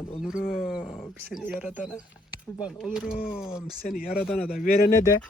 Kurban olurum seni yaradana. Kurban olurum seni yaradana da verene de.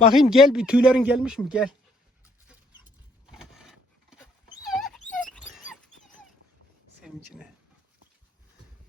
Bakayım gel bir tüylerin gelmiş mi? Gel. Sevincine.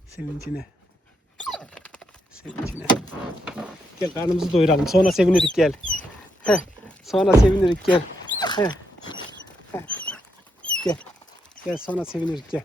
Sevincine. Sevincine. Gel karnımızı doyuralım. Sonra sevinirik gel. Heh. Sonra sevinirik gel. Heh. Heh. Gel. Gel sonra sevinirik gel.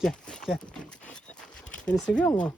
Gel gel. Beni seviyor mu?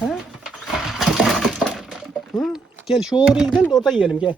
He? Hı? Gel şu oraya gidelim de orada yiyelim gel.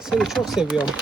Seni çok seviyorum.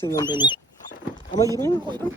Çok beni. Ama yemeği mi koydum?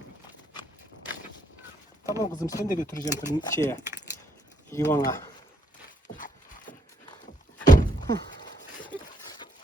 Tamam kızım seni de götüreceğim fırın şeye. Yuvana.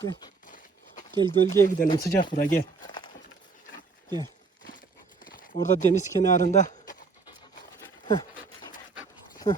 Gel. Gel gölgeye gidelim sıcak bura gel. Gel. Orada deniz kenarında. Hıh. Hıh.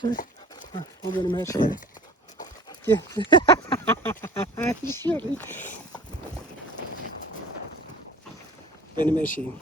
Hıh. O benim her şeyim. Gel. Şöyle. Benim her şeyim.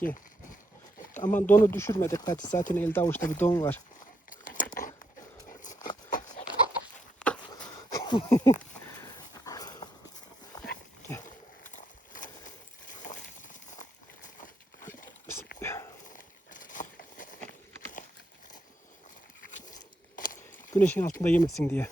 Gel. Aman donu düşürme dikkat. Zaten elde avuçta bir don var. Güneşin altında yemesin diye.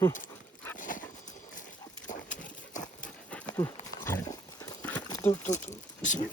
Dur dur dur. Bismillah.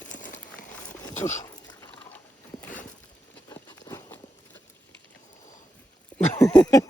Dur.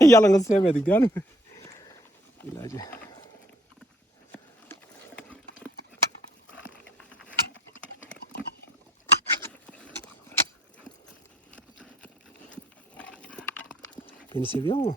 Yalnız sevmedik değil mi? İlacı. Beni seviyor mu?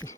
Dur.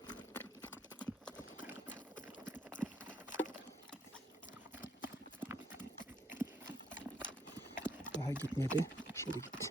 Daha gitmedi. Şimdi gitti.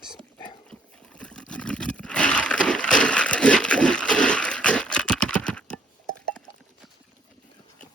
Bismillah.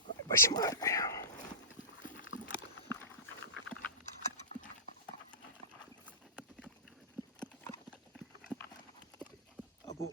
Ay, Başım ağrıyor ya. Abo.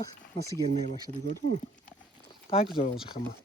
Bak nasıl gelmeye başladı gördün mü? Daha güzel olacak ama.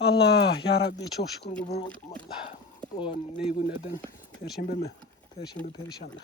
Allah ya Rabbi çok şükür kurban oldum valla. O ne günlerden? Perşembe mi? Perşembe perişanlık.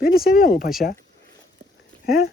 Beni seviyor mu paşa? He?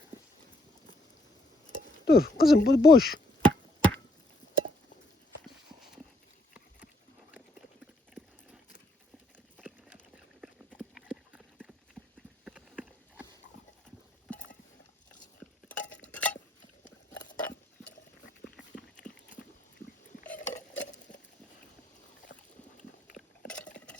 Dur kızım bu boş.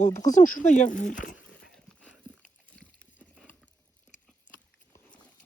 O kızım şurada ya.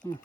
Hı.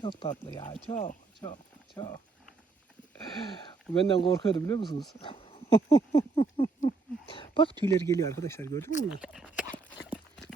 Çok tatlı ya. Çok, çok, çok. Benden korkuyordu biliyor musunuz? Bak tüyleri geliyor arkadaşlar gördün mü?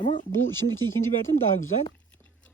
Ama bu şimdiki ikinci verdim daha güzel.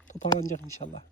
Toparlanacak inşallah.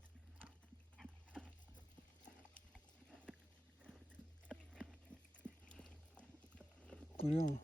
Görüyor musun?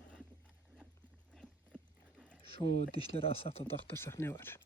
Şu dişleri asla da taktırsak ne var?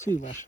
Suyu var.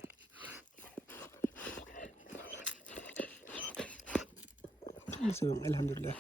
Çok seviyorum elhamdülillah.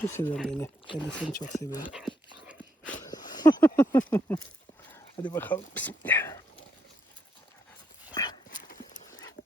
Çok seviyorum beni. Ben de seni çok seviyorum. Hadi bakalım. Bismillah.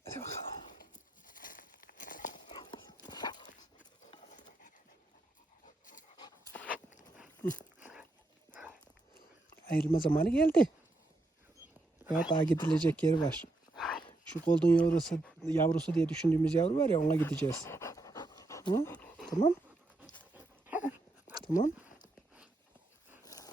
Hadi bakalım. Ayrılma zamanı geldi. Ya daha gidilecek yeri var. Şu golden yavrusu, yavrusu diye düşündüğümüz yavru var ya ona gideceğiz. Hı? Tamam. Tamam.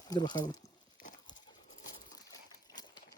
Hadi bakalım.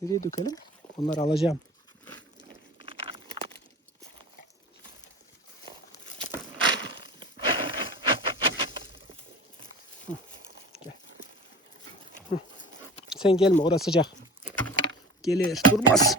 Nereye dökelim? Onları alacağım. Sen gelme orası sıcak. Gelir durmaz.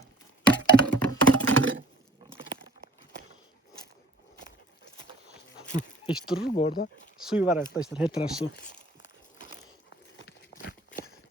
Hiç durur mu orada? Suyu var arkadaşlar her taraf su.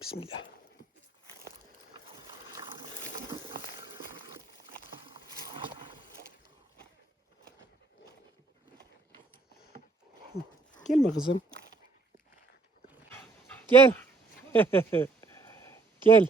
Bismillah. Gelme kızım. Gel. Gel.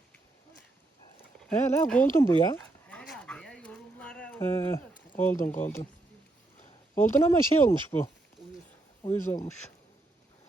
He lan golden bu ya. Herhalde ya yorumlara He, golden golden. Golden ama şey olmuş bu. uyuz. Uyuz olmuş.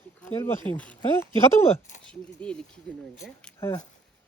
Yıkadım. Gel bakayım. He? Yıkadın mı? Şimdi değil iki gün önce. He.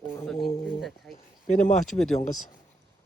Orada Oo. gittim de tek, Beni mahcup ediyorsun kız.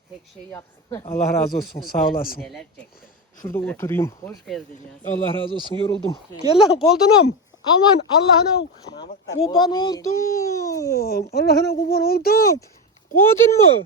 tek şey yapsın. Allah razı olsun. Sağ olasın. Neler çektim. Şurada oturayım. Hoş geldin ya. Allah razı olsun. Yoruldum. Gel lan golden'ım. Aman Allah'ına Mahmut da kurban oldum. Allah'ına kurban oldum. Kovdun mu?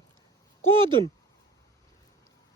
Kovdun.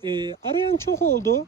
Ee, arayan çok oldu.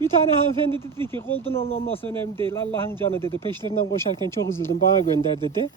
Bir tane hanımefendi dedi ki golden olmaması önemli değil. Allah'ın canı dedi. Peşlerinden koşarken çok üzüldüm. Bana gönder dedi.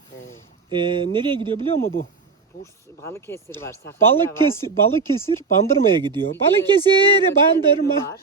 Ee, nereye gidiyor biliyor musun bu? Burs, Balıkesir var. Sakarya Balık var. kesir, balık kesir, bandırmaya gidiyor. Bir de Balık kesir, öğretmen evi bandırma. var.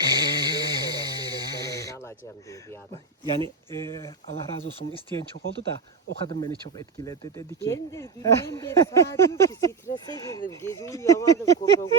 Alacağım diyor bir adam. Yani e, Allah razı olsun isteyen çok oldu da o kadın beni çok etkiledi. Dedi ki Ben de dünden beri sana diyor ki strese girdim. Gece uyuyamadım. Oldum.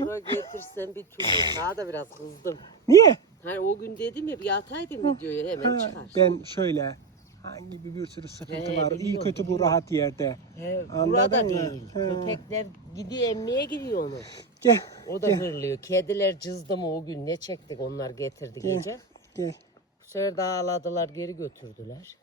Bura getirsen bir türlü. Daha da biraz kızdım. niye? Hani o gün dedim ya bir ataydım videoyu hemen Ha, çıkar. ben şöyle hangi bir, bir sürü sıkıntı He, var. İyi biliyorum, kötü bu biliyorum. rahat yerde. He, Anladın burada mı? değil. He. Köpekler gidiyor emmeye gidiyor onu. Gel O da Gel. hırlıyor. Kediler cızdı mı o gün ne çektik onlar getirdi Gel. gece. gel. Bu sefer de ağladılar geri götürdüler.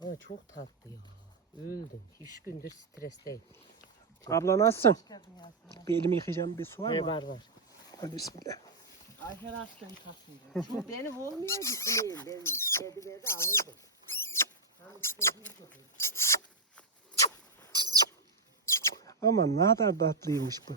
Ama çok tatlı ya. Öldüm. Üç gündür stresteyim. Abla nasılsın? Bir elimi yıkayacağım bir su var Ne mı? var var. Hadi bismillah. Ayfer açtım tasını. Şu benim olmuyor düşüneyim. Ben kedileri de alırdım. Tam istediğim köpek. Ama ne kadar tatlıymış bu.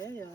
He ya.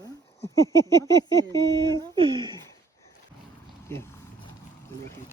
Gel. Gel bakayım.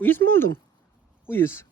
Uyuz mu oldun? Uyuz.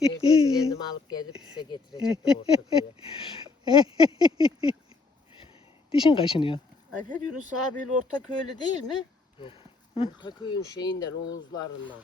Kendim alıp gelip size getirecektim Ortaköy'e. Dişin kaşınıyor. Ayfer Yunus abiyle Ortaköylü değil mi? Ortaköy'ün şeyinden, Oğuzlarından.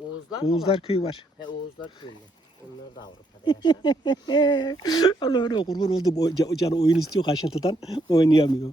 Oğuzlar mı Oğuzlar var? köyü var. He Oğuzlar köyünden. Onlar da Avrupa'da yaşar. Allah öyle kurban oldum. O, ca- canı oyun istiyor kaşıntıdan oynayamıyor.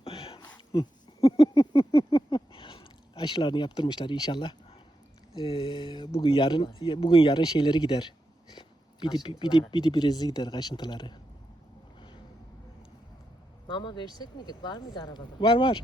Aşılarını yaptırmışlar inşallah. Ee, bugün yarın bugün yarın şeyleri gider. Bir de, bir de, bir de birisi gider kaşıntıları. Mama versek miydik? Var mıydı arabada? Var var.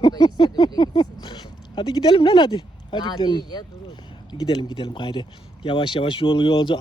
Şurada ise de öyle gitsin. Hadi gidelim lan hadi. Hadi Daha gidelim. değil ya durur. Gidelim gidelim gayrı. Yavaş yavaş yol yolcu.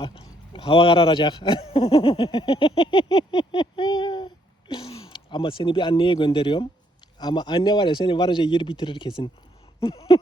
Hava kararacak. Ama seni bir anneye gönderiyorum. Ama anne var ya seni varınca yer bitirir kesin.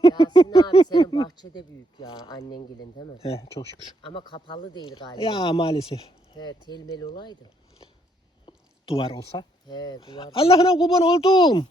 Yasin abi senin bahçede büyük ya annengilin değil mi? He, çok şükür. Ama kapalı değil galiba. Ya maalesef. He telmeli olaydı. Duvar olsa. He duvar. Allah'ına kurban oldum.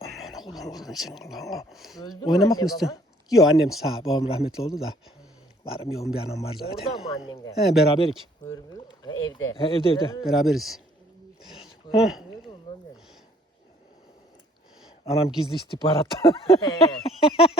Allah'ına kurban oldum senin Allah'ına. Öldü Oynamak mı istiyorsun? Yok annem sağ. Babam rahmetli oldu da. Varım yoğun bir anam var zaten. Orada mı annen de? He, beraberik. Görmüyor. Evde. He, evde evde. Beraberiz. Görmüyor ondan dedim. Anam gizli istihbarat. He.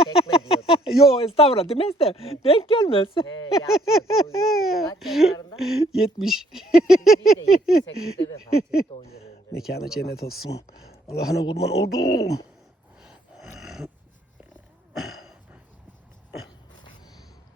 Çekme diyordu. Yo estağfurullah demez de denk gelmez. He yatıyordu. uyuyordu. Kaç yaşlarında? 70. Biri de 78'de vefat etti 10 yıl önce. Mekanı cennet olsun. Allah'ına kurban oldum.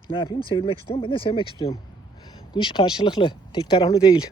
Ne yapayım? Sevilmek istiyorum. Ben de sevmek istiyorum. Bu iş karşılıklı. Tek taraflı değil.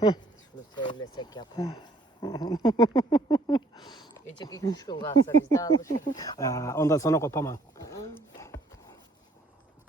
He. Şunu sevmesek yapar. Gece iki üç gün kalsa biz de alışırız. Aa, ondan sonra kopamam.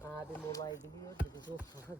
Abim olay biliyordu biz o falan.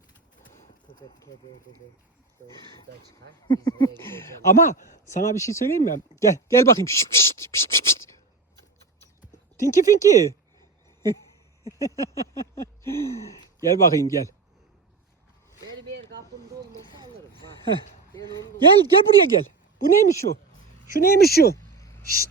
Köpek kedi dedi. Ama sana bir şey söyleyeyim mi? Gel, gel bakayım. Şşt, şşt, şşt, şşt. Tinky Finky. gel bakayım gel. Benim eğer kapımda olmasa alırım. Bak. Ben onu Gel, gel buraya gel. Bu neymiş şu? Şu neymiş şu? Şşt.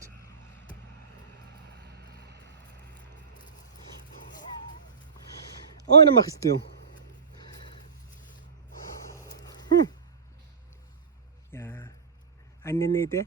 Oynamak istiyorum. Hı. Ya. Anne neydi?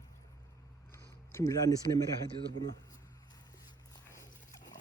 Kim bilir annesine merak ediyordur bunu.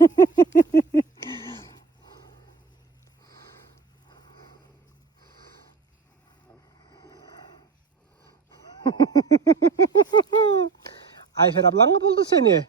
Ayfer ablan mı buldu seni?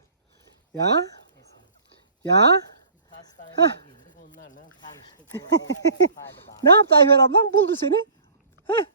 Ya? Ya? hastaneye girdik. Onlarla tanıştık. Ne yaptı Ayfer ablan? Buldu seni. Heh.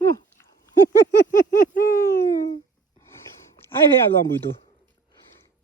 Ayfer ablan buydu.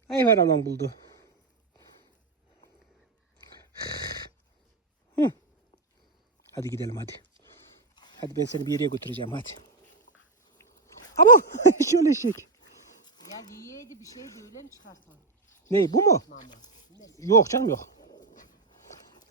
Ayfer ablan buldu. Hadi gidelim hadi. Hadi ben seni bir yere götüreceğim hadi. Ama şöyle şey. Ya yiyeydi bir şey de öyle mi çıkarsan? Ne bu mu? Mama. Yok canım yok.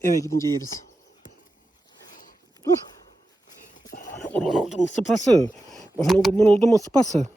Eve gidince yeriz. Dur. Kurban oldum sıpası. Bana kurban oldum sıpası.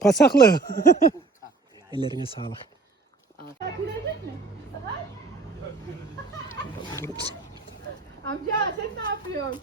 Pasaklı. Ellerine sağlık. Amca sen ne yapıyorsun?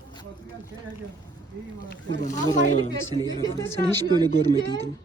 Kurban olurum seni yarabbim. Seni hiç böyle görmediydim.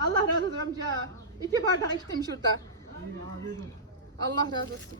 Allah razı olsun amca. İki bardak içtim şurada. Allah razı olsun.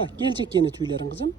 Ha, gelecek yeni tüylerin kızım.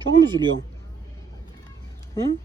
Çok mu üzülüyorsun? Hı?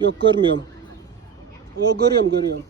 Yok görmüyorum. O görüyorum görüyorum.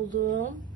Oldum.